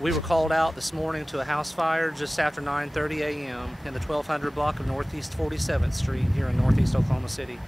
We were called out this morning to a house fire just after 9:30 a.m. in the 1200 block of Northeast 47th Street here in Northeast Oklahoma City.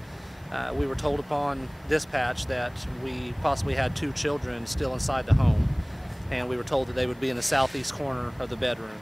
Uh, we were told upon dispatch that we possibly had two children still inside the home, and we were told that they would be in the southeast corner of the bedroom.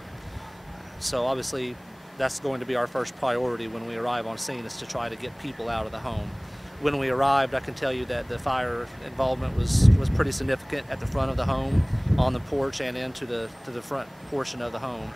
So obviously, that's going to be our first priority when we arrive on scene is to try to get people out of the home when we arrived, I can tell you that the fire involvement was, was pretty significant at the front of the home, on the porch, and into the, to the front portion of the home.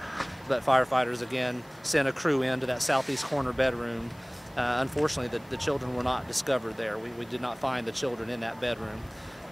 But firefighters again sent a crew into that southeast corner bedroom. Uh, unfortunately, the, the children were not discovered there. We, we did not find the children in that bedroom.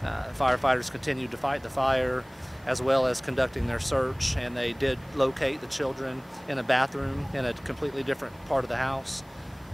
Uh, firefighters continued to fight the fire as well as conducting their search, and they did locate the children in a bathroom in a completely different part of the house.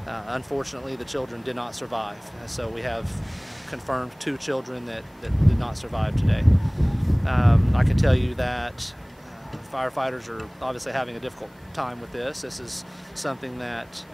Uh, unfortunately, the children did not survive. So we have confirmed two children that, that did not survive today. Um, I can tell you that uh, firefighters are obviously having a difficult time with this. This is something that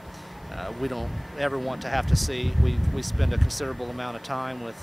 uh, we don't ever want to have to see. We, we spend a considerable amount of time with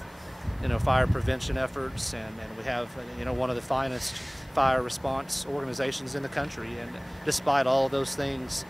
you know, fire prevention efforts, and, and we have you know, one of the finest fire response organizations in the country. And despite all those things,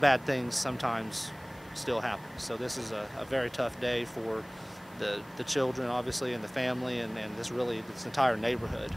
bad things sometimes still happens. So this is a, a very tough day for the, the children, obviously, and the family, and, and this really, this entire neighborhood.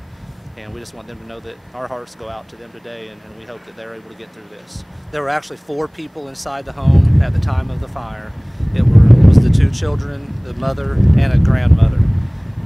And we just want them to know that our hearts go out to them today, and, and we hope that they're able to get through this. There were actually four people inside the home at the time of the fire. It, were, it was the two children, the mother, and a grandmother.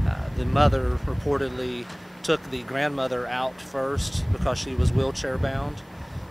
Uh, the mother reportedly took the grandmother out first because she was wheelchair bound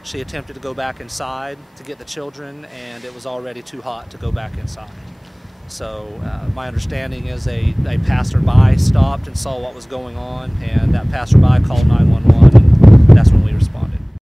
she attempted to go back inside to get the children, and it was already too hot to go back inside. So uh, my understanding is a, a passerby stopped and saw what was going on, and that passerby called 911.